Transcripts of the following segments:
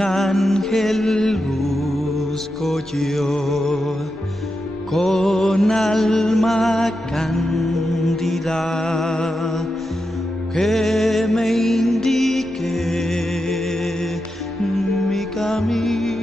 ángel busco yo con alma cándida que me indique mi camino.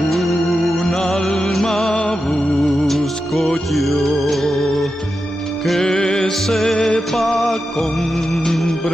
Un alma busco yo que sepa comprender,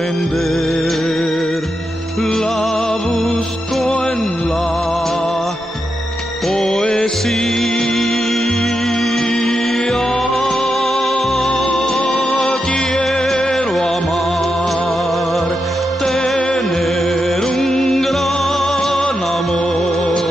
la busco en la poesía. Quiero amar, tener un gran amor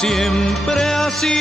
siempre así.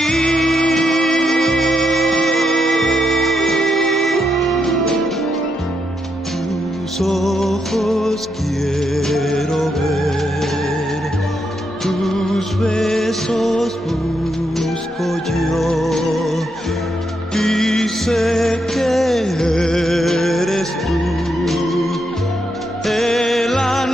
Tus ojos quiero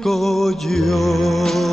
yo.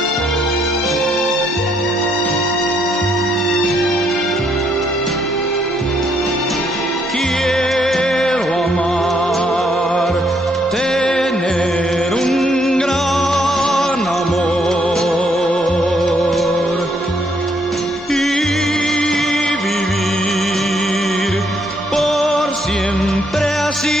Siempre así.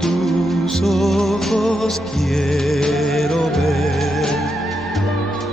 Tus ojos quiero ver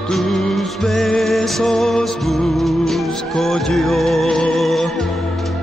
tus besos busco yo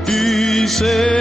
y sé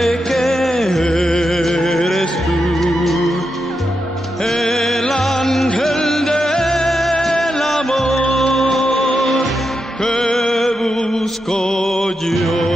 busco yo.